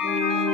Música